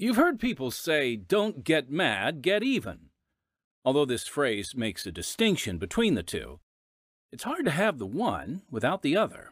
You've heard people say, don't get mad, get even. Although this phrase makes a distinction between the two, it's hard to have the one without the other.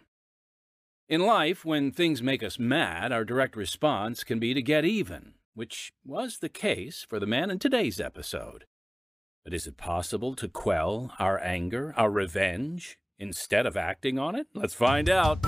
In life, when things make us mad, our direct response can be to get even, which was the case for the man in today's episode. But is it possible to quell our anger, our revenge, instead of acting on it? Let's find out.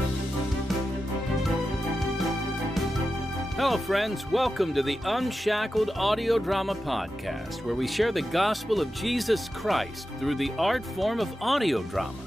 Hello, friends. Welcome to the Unshackled Audio Drama Podcast, where we share the gospel of Jesus Christ through the art form of audio drama.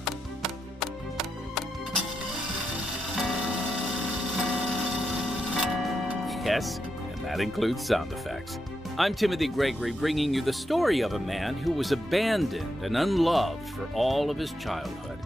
Yes, and that includes sound effects. I'm Timothy Gregory, bringing you the story of a man who was abandoned and unloved for all of his childhood.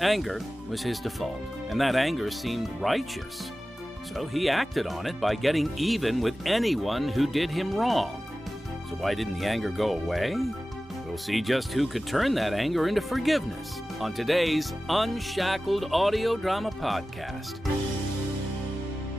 Anger was his default, and that anger seemed righteous so he acted on it by getting even with anyone who did him wrong. So why didn't the anger go away? We'll see just who could turn that anger into forgiveness on today's Unshackled Audio Drama Podcast.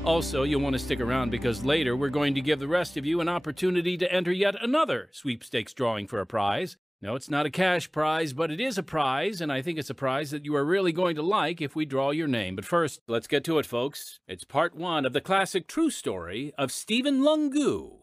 Also, you'll want to stick around because later we're going to give the rest of you an opportunity to enter yet another sweepstakes drawing for a prize. No, it's not a cash prize, but it is a prize, and I think it's a prize that you are really going to like if we draw your name. But first, let's get to it, folks. It's part one of the classic true story of Stephen Lungu.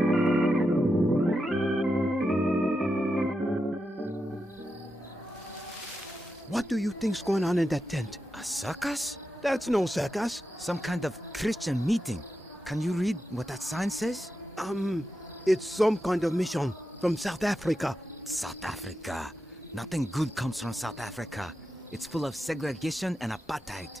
What do you think's going on in that tent? A circus? That's no circus. Some kind of Christian meeting. Can you read what that sign says? Um, it's some kind of mission from South Africa. South Africa. Nothing good comes from South Africa. It's full of segregation and apartheid.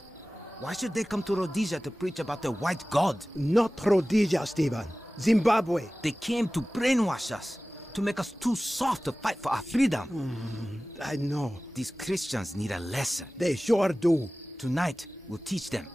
Why should they come to Rhodesia to preach about the white God? Not Rhodesia, Stephen. Zimbabwe. They came to brainwash us, to make us too soft to fight for our freedom. Mm, I know. These Christians need a lesson. They sure do. Tonight, we'll teach them.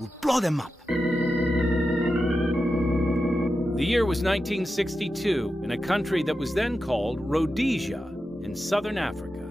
We'll blow them up. The year was 1962 in a country that was then called Rhodesia in southern Africa.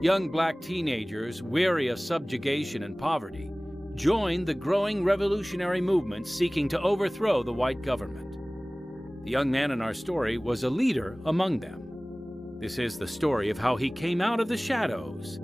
Young black teenagers, weary of subjugation and poverty, joined the growing revolutionary movement seeking to overthrow the white government. The young man in our story was a leader among them. This is the story of how he came out of the shadows.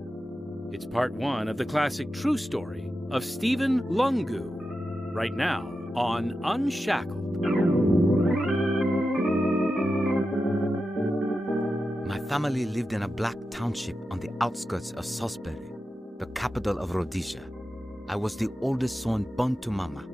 It's part one of the classic true story of Stephen Lungu, right now on Unshackled. Family lived in a black township on the outskirts of Salisbury, the capital of Rhodesia. I was the oldest son born to Mama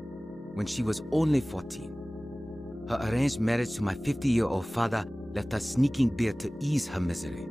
when she was only 14. Her arranged marriage to my 50 year old father left her sneaking beer to ease her misery,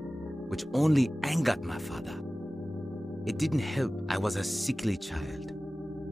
which only angered my father. It didn't help I was a sickly child.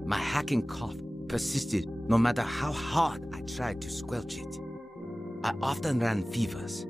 My hacking cough persisted no matter how hard I tried to squelch it. I often ran fevers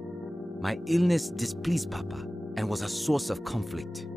my illness displeased Papa and was a source of conflict.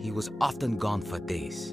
He was often gone for days,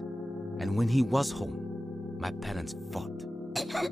and when he was home, my parents fought.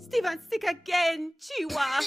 Stephen sick again, Chiwa. How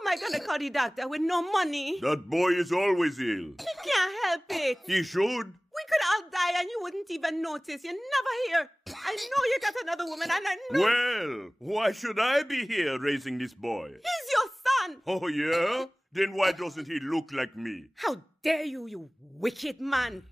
am I gonna call the doctor with no money? That boy is always ill. He can't help it. He should. We could all die and you wouldn't even notice. You're never here. I know you got another woman and I know. Well, why should I be here raising this boy? He's your son. Oh, yeah? Then why doesn't he look like me? How dare you, you wicked man!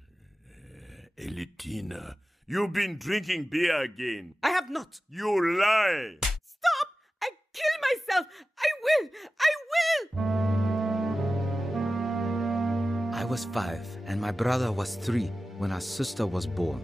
Uh, Elitina, you've been drinking beer again. I have not. You lie! Stop! I kill myself! I will! I will! I was five and my brother was three when our sister was born.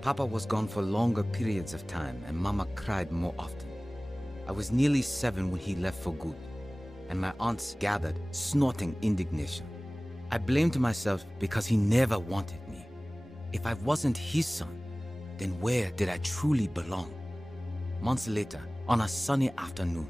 Papa was gone for longer periods of time and Mama cried more often. I was nearly seven when he left for good and my aunts gathered, snorting indignation. I blamed myself because he never wanted me. If I wasn't his son, then where did I truly belong? Months later, on a sunny afternoon,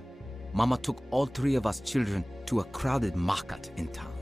Mama took all three of us children to a crowded market in town.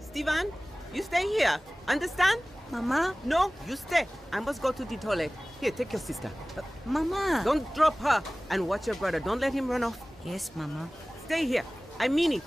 Stephen, you stay here. Understand? Mama? No, you stay. I must go to the toilet. Here, take your sister. Uh, Mama! Don't drop her. And watch your brother. Don't let him run off. Yes, Mama. Stay here. I mean it.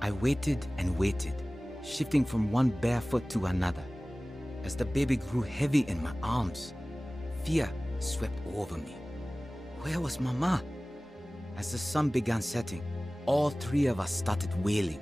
I waited and waited, shifting from one bare foot to another. As the baby grew heavy in my arms, fear swept over me. Where was Mama? As the sun began setting, all three of us started wailing.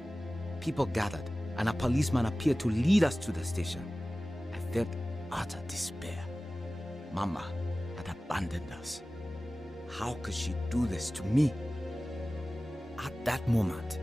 People gathered, and a policeman appeared to lead us to the station. I felt utter despair. Mama had abandoned us. How could she do this to me? At that moment,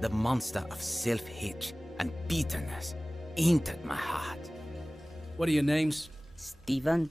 the monster of self hate and bitterness entered my heart. What are your names? Stephen,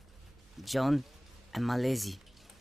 John, and Malezi.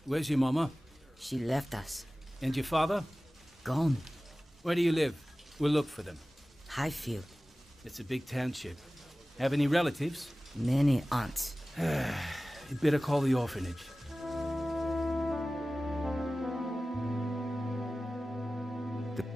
Where's your mama? She left us. And your father? Gone. Where do you live? We'll look for them. Highfield. It's a big township. Have any relatives? Many aunts. You better call the orphanage.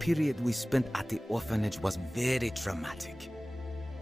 Period we spent at the orphanage was very traumatic.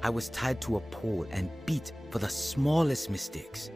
I was tied to a pole and beat for the smallest mistakes.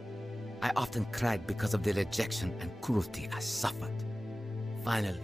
I often cried because of the rejection and cruelty I suffered. Finally,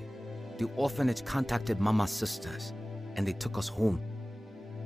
the orphanage contacted Mama's sisters and they took us home.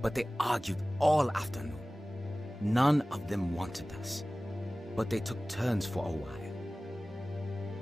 But they argued all afternoon. None of them wanted us, but they took turns for a while.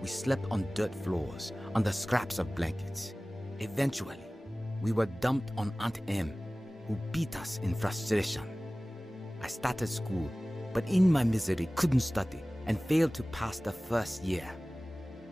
We slept on dirt floors, on the scraps of blankets. Eventually, we were dumped on Aunt Em, who beat us in frustration. I started school, but in my misery couldn't study and failed to pass the first year.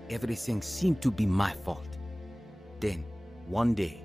Everything seemed to be my fault. Then, one day,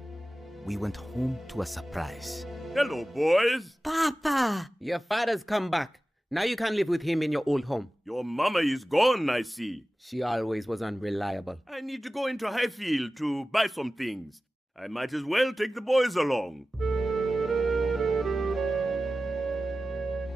we went home to a surprise. Hello, boys. Papa! Your father's come back. Now you can live with him in your old home. Your mama is gone, I see. She always was unreliable. I need to go into Highfield to buy some things. I might as well take the boys along.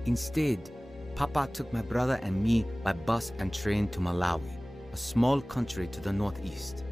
Instead, Papa took my brother and me by bus and train to Malawi, a small country to the northeast.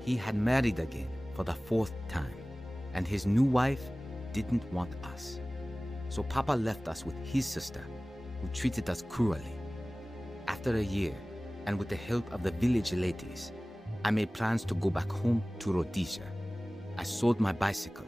He had married again for the fourth time, and his new wife didn't want us. So Papa left us with his sister, who treated us cruelly. After a year, and with the help of the village ladies, I made plans to go back home to Rhodesia. I sold my bicycle,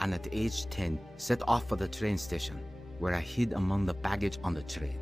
and at age 10 set off for the train station, where I hid among the baggage on the train.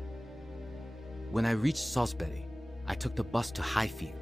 When I reached Salisbury, I took the bus to Highfield,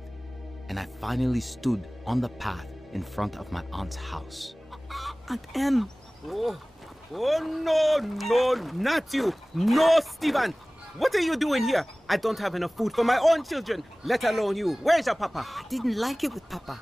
and I finally stood on the path in front of my aunt's house. Aunt Em! Oh, oh no, no, not you. No, Stephen. What are you doing here? I don't have enough food for my own children, let alone you. Where's your papa? I didn't like it with Papa,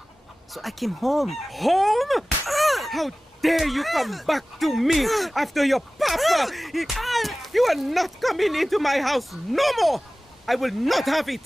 so I came home. Home? How dare you come back to me after your papa? He- You are not coming into my house no more. I will not have it.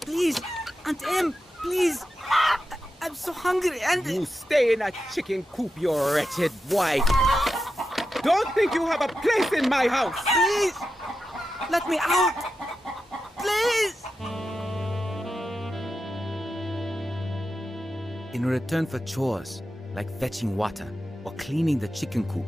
Please, Aunt Em, please. I- I'm so hungry and. You stay in that chicken coop, you wretched boy. Don't think you have a place in my house. Please! Let me out! In return for chores, like fetching water or cleaning the chicken coop,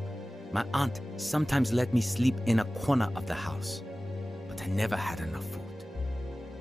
my aunt sometimes let me sleep in a corner of the house. But I never had enough food.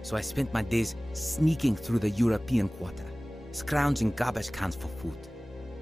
So I spent my days sneaking through the European quarter, scrounging garbage cans for food.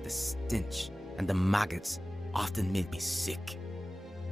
The stench and the maggots often made me sick.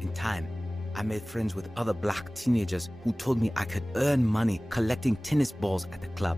In time, I made friends with other black teenagers who told me I could earn money collecting tennis balls at the club.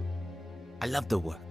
I loved the work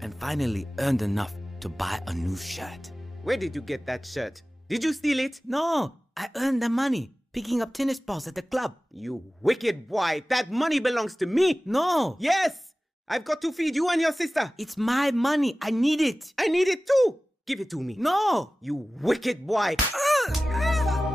and finally earned enough to buy a new shirt. Where did you get that shirt? Did you steal it? No, I earned the money picking up tennis balls at the club. You wicked boy. That money belongs to me. No! Yes! I've got to feed you and your sister. It's my money. I need it. I need it too. Give it to me. No! You wicked boy. Ah!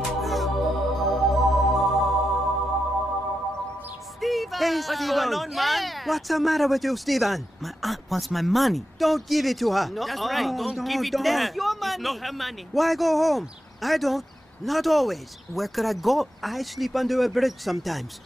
Stephen! Hey, Stephen. What's the matter with you, Stephen? My aunt wants my money. Don't give it to her. No, That's uh, right. Oh, Don't no, give it don't. to her. It's your It's money. not her money. Why go home? I don't. Not always. Where could I go? I sleep under a bridge sometimes.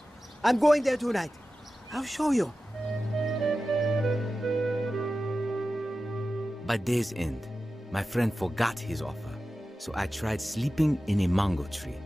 I'm going there tonight. I'll show you. By day's end, my friend forgot his offer, so I tried sleeping in a mango tree.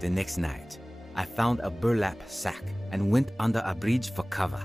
The next night, I found a burlap sack and went under a bridge for cover.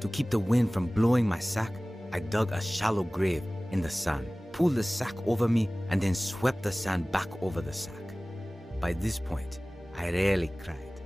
To keep the wind from blowing my sack, I dug a shallow grave in the sand, pulled the sack over me, and then swept the sand back over the sack. By this point, I rarely cried,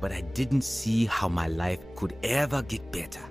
but I didn't see how my life could ever get better.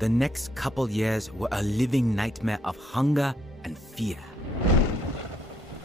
The next couple years were a living nightmare of hunger and fear.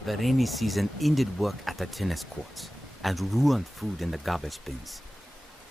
The rainy season ended work at the tennis courts and ruined food in the garbage bins.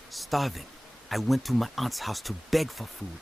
Starving, I went to my aunt's house to beg for food,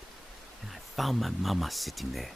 and I found my mama sitting there.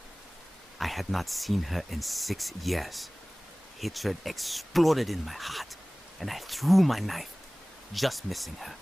I had not seen her in six years. Hatred exploded in my heart, and I threw my knife, just missing her.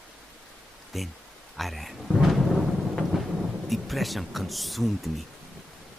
Then I ran. Depression consumed me.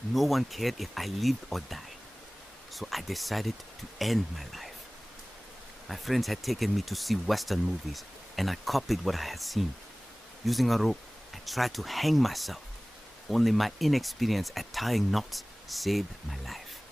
No one cared if I lived or died. So I decided to end my life. My friends had taken me to see Western movies, and I copied what I had seen. Using a rope, I tried to hang myself. Only my inexperience at tying knots saved my life.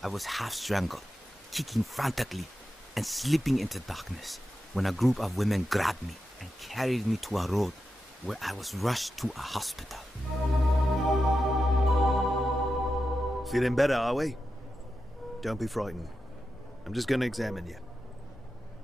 I was half strangled, kicking frantically, and slipping into darkness when a group of women grabbed me and carried me to a road where I was rushed to a hospital. Feeling better, are we? Don't be frightened. I'm just gonna examine you.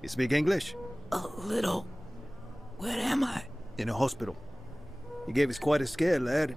You speak English? A little. Where am I? In a hospital. You gave us quite a scare, lad.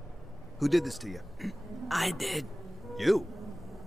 Who did this to you? I did. You?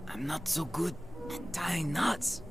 I'm not so good at tying knots.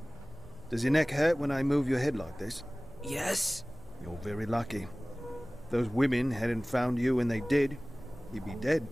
Does your neck hurt when I move your head like this? Yes? You're very lucky. If those women hadn't found you and they did, you'd be dead.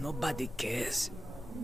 Nobody cares.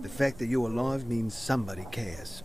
The fact that you're alive means somebody cares.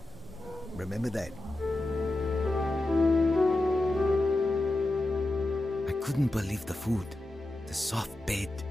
Remember that. Couldn't believe the food, the soft bed,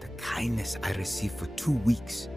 the kindness I received for two weeks.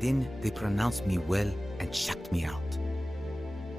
Then they pronounced me well and chucked me out.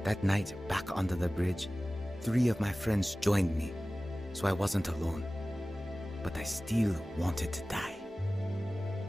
That night, back under the bridge, three of my friends joined me, so I wasn't alone. But I still wanted to die.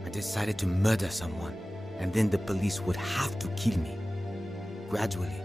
I decided to murder someone, and then the police would have to kill me. Gradually,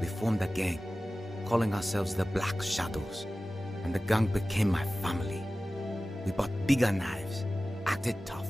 we formed a gang, calling ourselves the Black Shadows, and the gang became my family. We bought bigger knives, acted tough,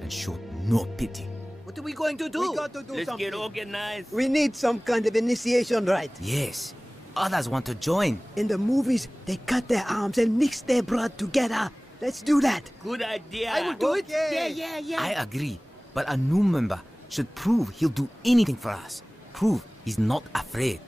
and showed no pity. What are we going to do? We got to do Let's something. get organized. We need some kind of initiation right? Yes, others want to join. In the movies, they cut their arms and mix their blood together. Let's do that. Good idea. I will do it. Yeah, yeah, yeah. I agree, but a new member should prove he'll do anything for us. Prove he's not afraid.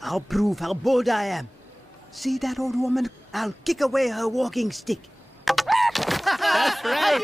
I'll prove how bold I am. See that old woman? I'll kick away her walking stick. That's right.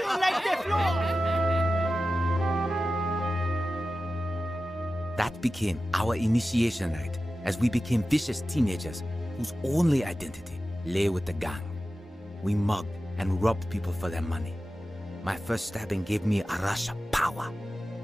That became our initiation rite as we became vicious teenagers whose only identity lay with the gang. We mugged and robbed people for their money. My first stabbing gave me a rush of power.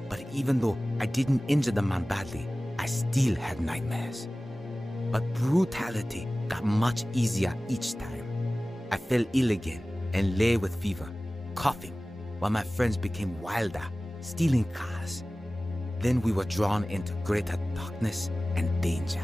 But even though I didn't injure the man badly, I still had nightmares. But brutality got much easier each time. I fell ill again and lay with fever, coughing, while my friends became wilder, stealing cars. Then we were drawn into greater darkness and danger.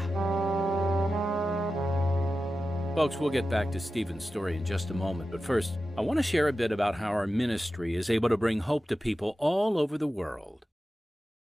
Folks, we'll get back to Stephen's story in just a moment, but first, I want to share a bit about how our ministry is able to bring hope to people all over the world.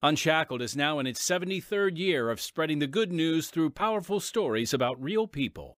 Unshackled is now in its 73rd year of spreading the good news through powerful stories about real people.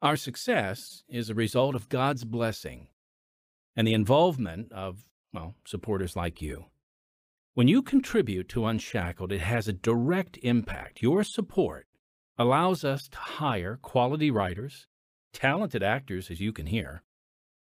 Our success is a result of God's blessing and the involvement of, well, supporters like you. When you contribute to Unshackled, it has a direct impact. Your support allows us to hire quality writers, talented actors, as you can hear,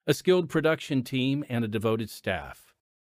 a skilled production team, and a devoted staff.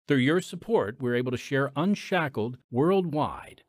Through your support, we're able to share Unshackled worldwide.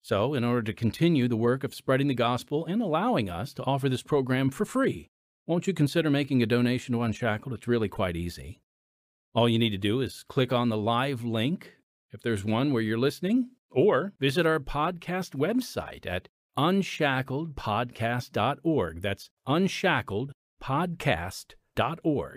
So, in order to continue the work of spreading the gospel and allowing us to offer this program for free, won't you consider making a donation to Unshackled? It's really quite easy. All you need to do is click on the live link if there's one where you're listening, or visit our podcast website at unshackledpodcast.org. That's unshackledpodcast.org,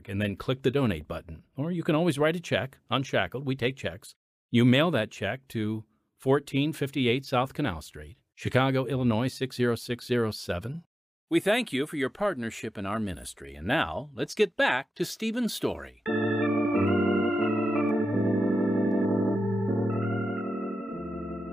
and then click the donate button. Or you can always write a check, unshackled. We take checks. You mail that check to 1458 South Canal Street, Chicago, Illinois 60607. We thank you for your partnership in our ministry. And now, let's get back to Stephen's story.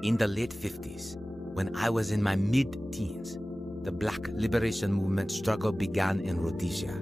In the late 50s, when I was in my mid teens, the Black Liberation Movement struggle began in Rhodesia,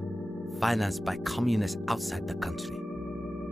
financed by communists outside the country.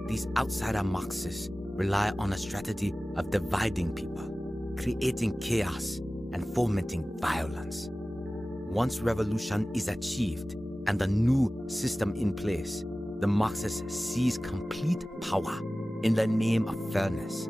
These outsider Marxists rely on a strategy of dividing people, creating chaos, and fomenting violence. Once revolution is achieved and the new system in place, the Marxists seize complete power in the name of fairness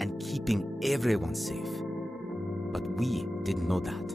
and keeping everyone safe. But we didn't know that.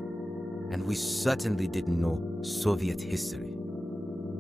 And we certainly didn't know Soviet history.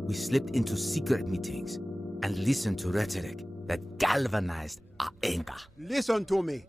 We slipped into secret meetings and listened to rhetoric that galvanized our anger. Listen to me.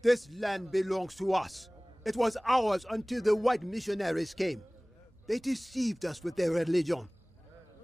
This land belongs to us. It was ours until the white missionaries came. They deceived us with their religion.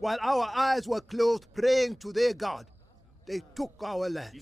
While our eyes were closed praying to their God, they took our land.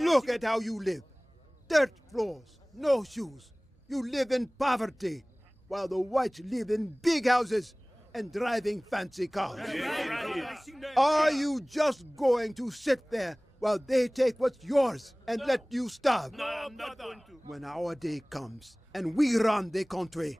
Look at how you live. Dirt floors, no shoes. You live in poverty, while the whites live in big houses and driving fancy cars. Are you just going to sit there while they take what's yours and let you starve? No, I'm not going to. When our day comes and we run the country,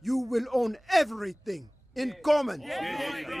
you will own everything in common.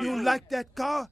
You like that car?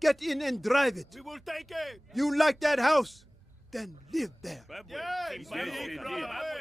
Get in and drive it. We will take it. You like that house? Then live there. Yes.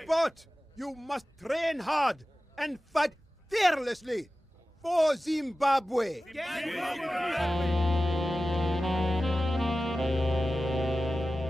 But you must train hard and fight fearlessly for Zimbabwe.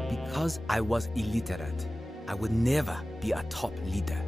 Because I was illiterate, I would never be a top leader,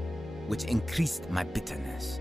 which increased my bitterness.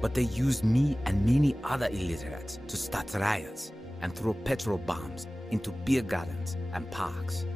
But they used me and many other illiterates to start riots and throw petrol bombs into beer gardens and parks.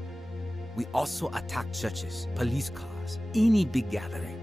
We also attacked churches, police cars, any big gathering.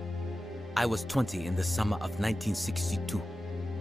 I was 20 in the summer of 1962,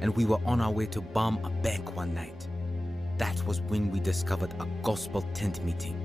and we were on our way to bomb a bank one night. That was when we discovered a gospel tent meeting.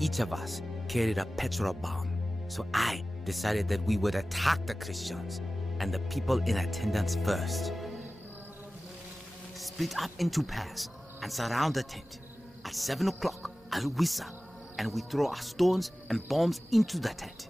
Each of us carried a petrol bomb, so I decided that we would attack the Christians and the people in attendance first. Split up into pairs and surround the tent. At 7 o'clock, I'll whistle and we throw our stones and bombs into the tent.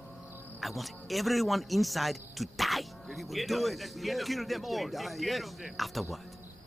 I want everyone inside to die. We will do it. We will kill them all. Yes. Afterward,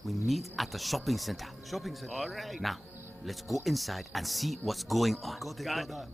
we meet at the shopping center. Shopping center. All right. Now, let's go inside and see what's going on. Got it, Got brother.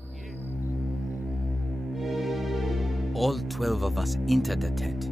All 12 of us entered the tent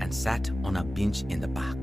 and sat on a bench in the back.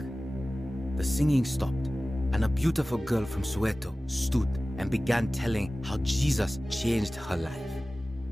The singing stopped, and a beautiful girl from Soweto stood and began telling how Jesus changed her life.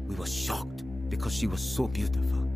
We were shocked because she was so beautiful,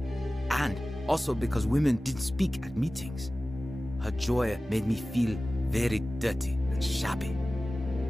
and also because women didn't speak at meetings. Her joy made me feel very dirty and shabby.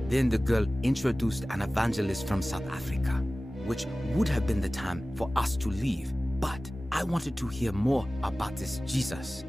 Then the girl introduced an evangelist from South Africa, which would have been the time for us to leave, but I wanted to hear more about this Jesus.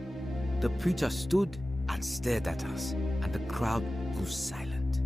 The preacher stood and stared at us, and the crowd grew silent.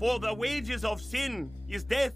For the wages of sin is death,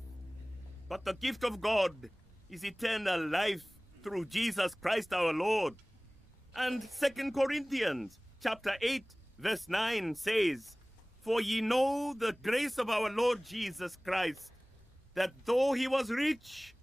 but the gift of God is eternal life through Jesus Christ our Lord. And Second Corinthians chapter 8 verse 9 says, For ye know the grace of our Lord Jesus Christ, that though he was rich,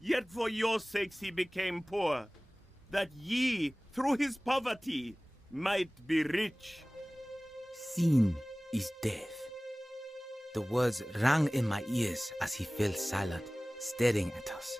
yet for your sakes he became poor, that ye through his poverty might be rich. Sin is death. The words rang in my ears as he fell silent, staring at us.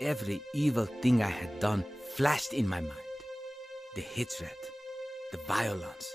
Every evil thing I had done flashed in my mind the hatred, the violence.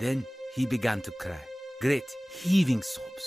Then he began to cry, great heaving sobs.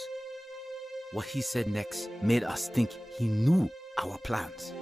What he said next made us think he knew our plans.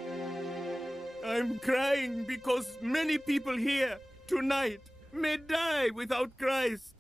I'm crying because many people here tonight may die without Christ.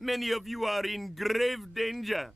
Many of you are in grave danger.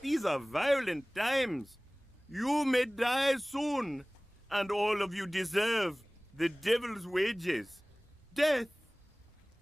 These are violent times. You may die soon, and all of you deserve the devil's wages death.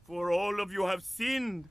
For all of you have sinned.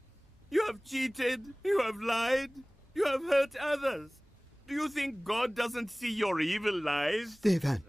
You have cheated, you have lied, you have hurt others. Do you think God doesn't see your evil lies? Stephen,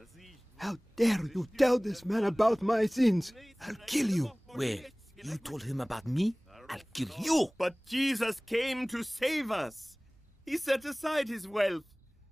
how dare you tell this man about my sins? I'll kill you. Wait, you told him about me? I'll kill you! But Jesus came to save us. He set aside his wealth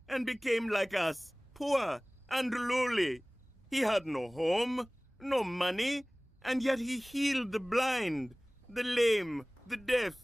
and became like us, poor and lowly. He had no home, no money, And yet he healed the blind, the lame, the deaf.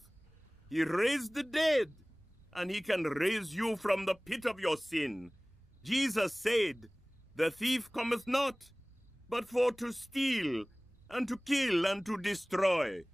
He raised the dead, and he can raise you from the pit of your sin. Jesus said, The thief cometh not, but for to steal, and to kill, and to destroy.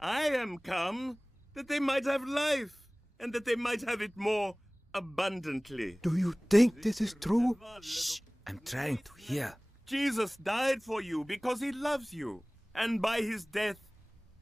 I am come that they might have life, and that they might have it more abundantly. Do you think this is true? Shh, I'm trying to hear. Jesus died for you because he loves you, and by his death,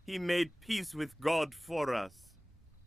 he made peace with God for us.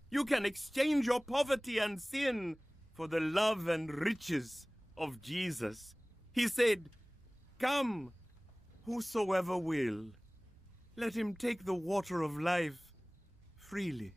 You can exchange your poverty and sin for the love and riches of Jesus. He said, Come, whosoever will, let him take the water of life freely.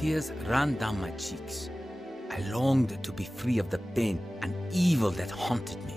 Tears ran down my cheeks. I longed to be free of the pain and evil that haunted me.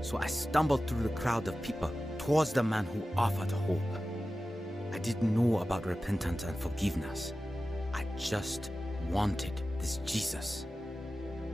So I stumbled through the crowd of people towards the man who offered hope. I didn't know about repentance and forgiveness. I just wanted this Jesus.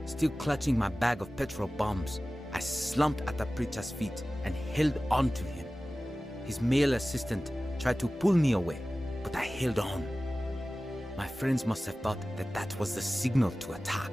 Still clutching my bag of petrol bombs, I slumped at the preacher's feet and held on to him. His male assistant tried to pull me away, but I held on. My friends must have thought that that was the signal to attack.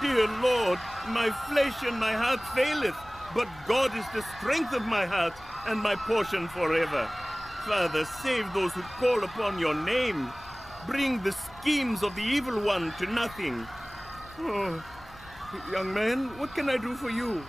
Dear Lord, my flesh and my heart faileth, but God is the strength of my heart and my portion forever. Father, save those who call upon your name. Bring the schemes of the evil one to nothing. Oh, young man, what can I do for you?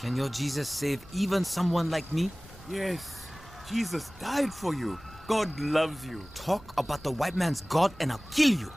Can your Jesus save even someone like me? Yes, Jesus died for you. God loves you. Talk about the white man's God and I'll kill you.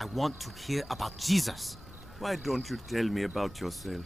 I want to hear about Jesus. Why don't you tell me about yourself?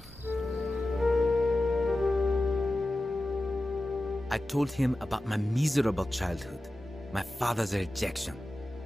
I told him about my miserable childhood, my father's rejection,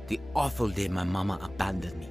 the awful day my mama abandoned me,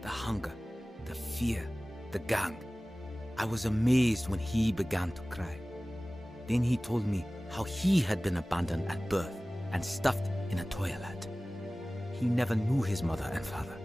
the hunger, the fear, the gang. I was amazed when he began to cry. Then he told me how he had been abandoned at birth and stuffed in a toilet. He never knew his mother and father.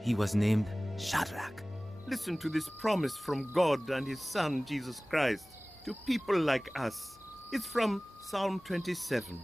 He was named Shadrach. Listen to this promise from God and His Son, Jesus Christ, to people like us. It's from Psalm 27.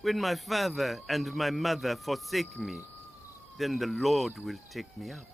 When my father and my mother forsake me, then the Lord will take me up.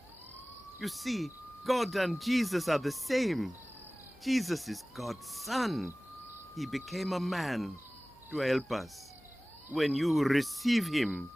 You see, God and Jesus are the same. Jesus is God's Son. He became a man to help us. When you receive Him,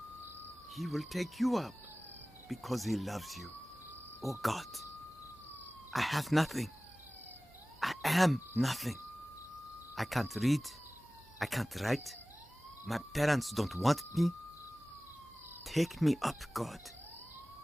He will take you up because He loves you. Oh God, I have nothing. I am nothing. I can't read. I can't write. My parents don't want me. Take me up, God.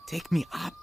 Take me up.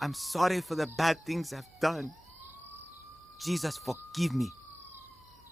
I'm sorry for the bad things I've done. Jesus, forgive me.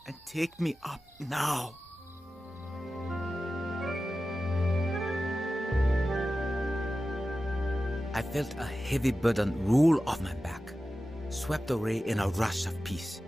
And take me up now. I felt a heavy burden roll off my back, swept away in a rush of peace.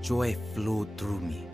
Joy flowed through me.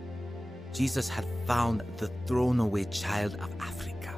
Jesus had found the thrown away child of Africa.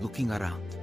Looking around,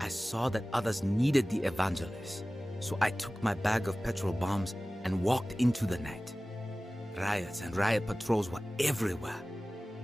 I saw that others needed the evangelist, so I took my bag of petrol bombs and walked into the night. Riots and riot patrols were everywhere,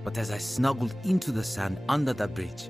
but as I snuggled into the sand under the bridge,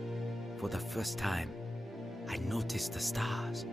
for the first time, I noticed the stars.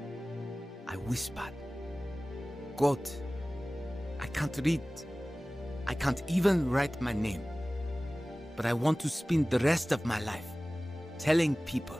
I whispered, God, I can't read. I can't even write my name. But I want to spend the rest of my life telling people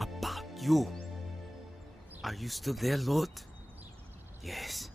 about you. Are you still there, Lord? Yes.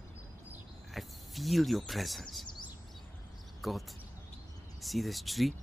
I feel your presence. God, see this tree?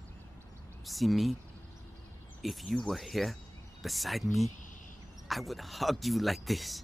See me? If you were here beside me, I would hug you like this.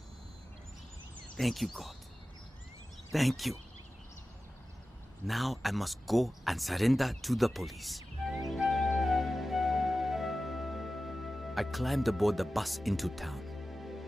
Thank you, God. Thank you. Now I must go and surrender to the police. I climbed aboard the bus into town,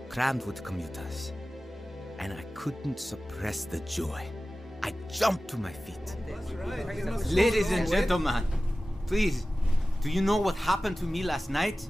crammed with commuters, and I couldn't suppress the joy. I jumped to my feet. Ladies and gentlemen, please, do you know what happened to me last night?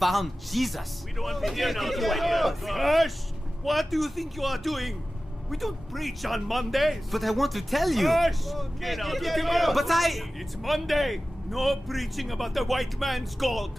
I found Jesus. We don't want to hear now. Hush! What do you think you are doing? We don't preach on Mondays. But I want to tell you. Hush! Get out, get him out. But I. It's Monday. No preaching about the white man's gold.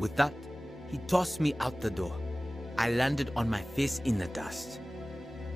With that, he tossed me out the door. I landed on my face in the dust.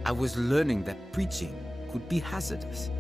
I was learning that preaching could be hazardous.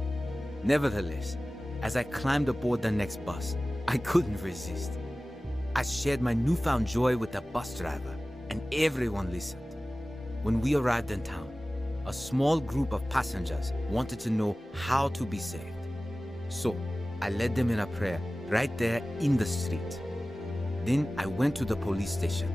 Nevertheless, as I climbed aboard the next bus, I couldn't resist. I shared my newfound joy with the bus driver, and everyone listened. When we arrived in town, a small group of passengers wanted to know how to be saved. So, I led them in a prayer right there in the street. Then I went to the police station,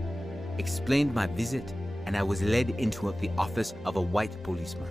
explained my visit, and I was led into the office of a white policeman.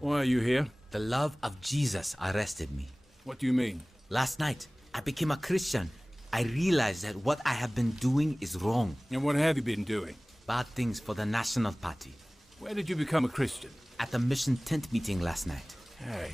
Why are you here? The love of Jesus arrested me. What do you mean? Last night, I became a Christian. I realized that what I have been doing is wrong. And what have you been doing? Bad things for the National Party. Where did you become a Christian? At the mission tent meeting last night. Hey.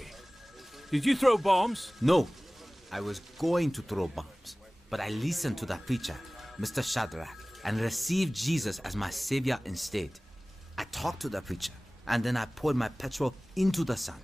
Did you throw bombs? No, I was going to throw bombs, but I listened to the preacher, Mr. Shadrach, and received Jesus as my savior instead. I talked to the preacher, and then I poured my petrol into the sand.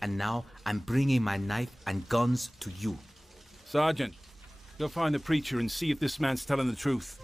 And now I'm bringing my knife and guns to you. Sergeant, go find the preacher and see if this man's telling the truth.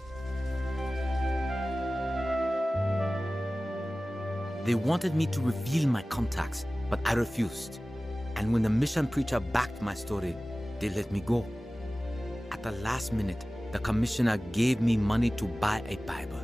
They wanted me to reveal my contacts, but I refused. And when the mission preacher backed my story, they let me go. At the last minute, the commissioner gave me money to buy a Bible.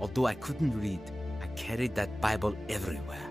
Although I couldn't read, I carried that Bible everywhere.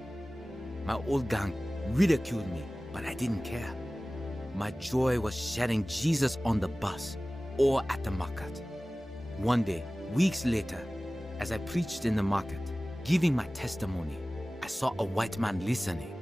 My old gang ridiculed me, but I didn't care. My joy was sharing Jesus on the bus or at the market. One day, weeks later, as I preached in the market, giving my testimony, I saw a white man listening.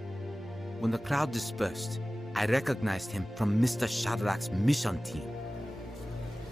When the crowd dispersed, I recognized him from Mr. Shadrach's mission team.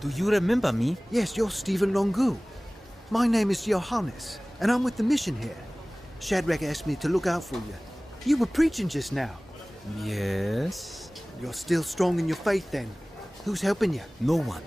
Do you remember me? Yes, you're Stephen Lungu. My name is Johannes, and I'm with the mission here. Shadrach asked me to look out for you. You were preaching just now. Yes. You're still strong in your faith then. Who's helping you? No one.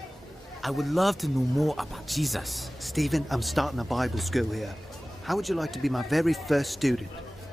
I would love to know more about Jesus. Stephen, I'm starting a Bible school here. How would you like to be my very first student?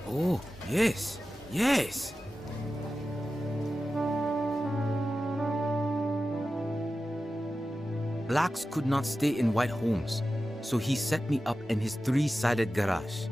Oh, yes. Yes. Blacks could not stay in white homes, so he set me up in his three sided garage.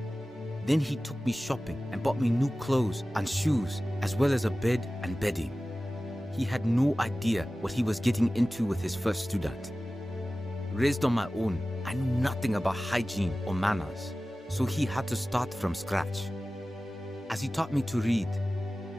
Then he took me shopping and bought me new clothes and shoes, as well as a bed and bedding. He had no idea what he was getting into with his first student. Raised on my own, I knew nothing about hygiene or manners, so he had to start from scratch. As he taught me to read,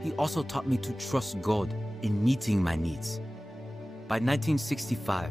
he also taught me to trust God in meeting my needs. By 1965,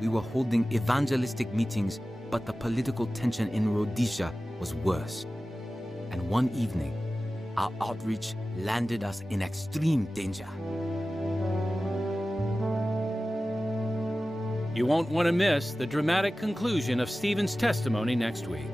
we were holding evangelistic meetings, but the political tension in Rhodesia was worse. And one evening, our outreach landed us in extreme danger. You won't want to miss the dramatic conclusion of Stephen's testimony next week.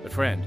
But, friend,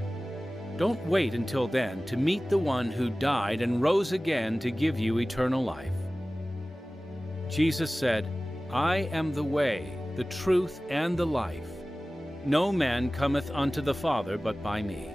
don't wait until then to meet the one who died and rose again to give you eternal life. Jesus said, I am the way, the truth, and the life. No man cometh unto the Father but by me.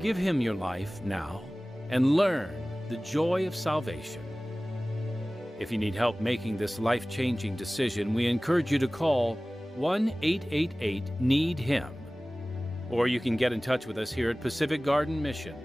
Give him your life now and learn the joy of salvation. If you need help making this life changing decision, we encourage you to call 1 888 NEED HIM. Or you can get in touch with us here at Pacific Garden Mission,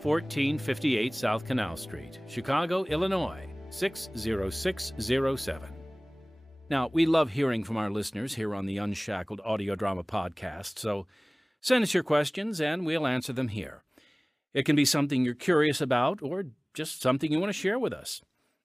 1458 South Canal Street, Chicago, Illinois, 60607. Now, we love hearing from our listeners here on the Unshackled Audio Drama Podcast, so send us your questions and we'll answer them here. It can be something you're curious about or just something you want to share with us.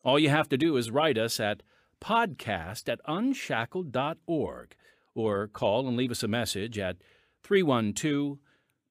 All you have to do is write us at podcast at unshackled.org or call and leave us a message at 312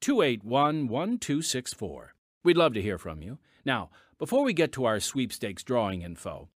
281 1264. We'd love to hear from you. Now, before we get to our sweepstakes drawing info,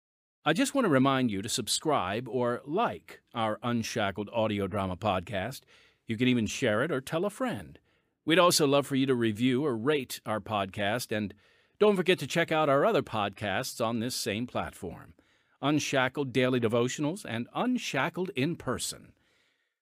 I just want to remind you to subscribe or like our Unshackled audio drama podcast. You can even share it or tell a friend. We'd also love for you to review or rate our podcast, and don't forget to check out our other podcasts on this same platform. Unshackled Daily Devotionals, and Unshackled in Person.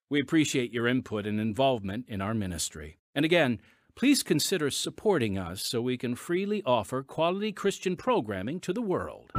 We appreciate your input and involvement in our ministry. And again, please consider supporting us so we can freely offer quality Christian programming to the world.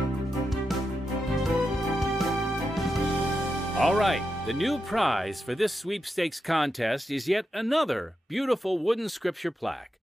All right, the new prize for this sweepstakes contest is yet another beautiful wooden scripture plaque.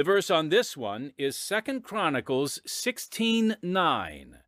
The verse on this one is 2 Chronicles 16:9.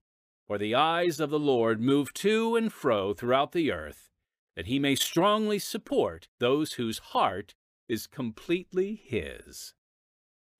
For the eyes of the Lord move to and fro throughout the earth, that he may strongly support those whose heart is completely his.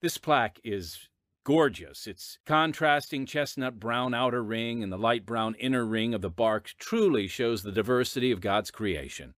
This plaque is gorgeous. Its contrasting chestnut brown outer ring and the light brown inner ring of the bark truly shows the diversity of God's creation.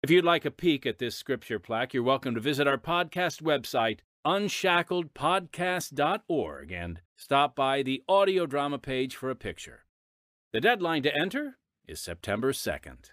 If you'd like a peek at this scripture plaque, you're welcome to visit our podcast website, unshackledpodcast.org, and stop by the audio drama page for a picture. The deadline to enter is September 2nd.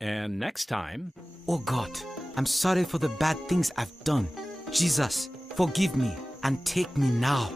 And next time. Oh God, I'm sorry for the bad things I've done. Jesus, forgive me and take me now.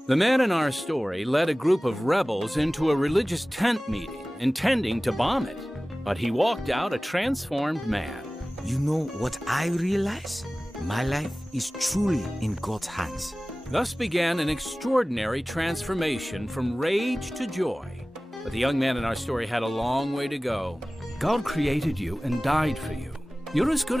The man in our story led a group of rebels into a religious tent meeting, intending to bomb it. But he walked out a transformed man. You know what I realize? My life is truly in God's hands. Thus began an extraordinary transformation from rage to joy. But the young man in our story had a long way to go. God created you and died for you. You're as good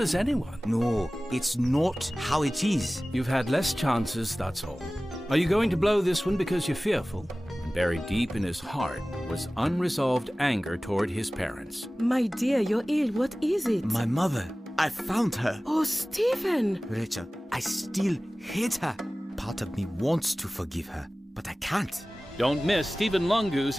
as anyone. No, it's not how it is. You've had less chances, that's all. Are you going to blow this one because you're fearful? And buried deep in his heart was unresolved anger toward his parents. My dear, you're ill. What is it? My mother, I found her. Oh, Stephen! Rachel, I still hate her. Part of me wants to forgive her, but I can't. Don't miss Stephen Lungu's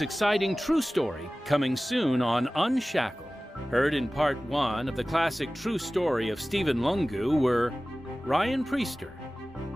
exciting true story coming soon on Unshackled. Heard in part one of the classic true story of Stephen Lungu were Ryan Priester,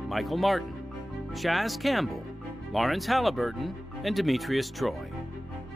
Michael Martin, Chaz Campbell, Lawrence Halliburton, and Demetrius Troy.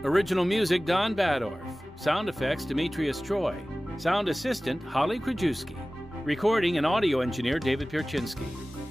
Original music Don Badorf. Sound effects Demetrius Troy. Sound assistant Holly Krajewski. Recording and audio engineer David Pierczynski.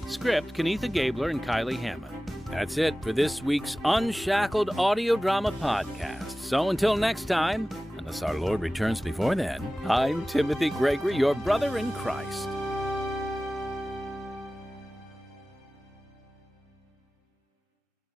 Script Kenitha Gabler and Kylie Hammond. That's it for this week's Unshackled Audio Drama Podcast. So until next time, unless our Lord returns before then, I'm Timothy Gregory, your brother in Christ.